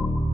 you.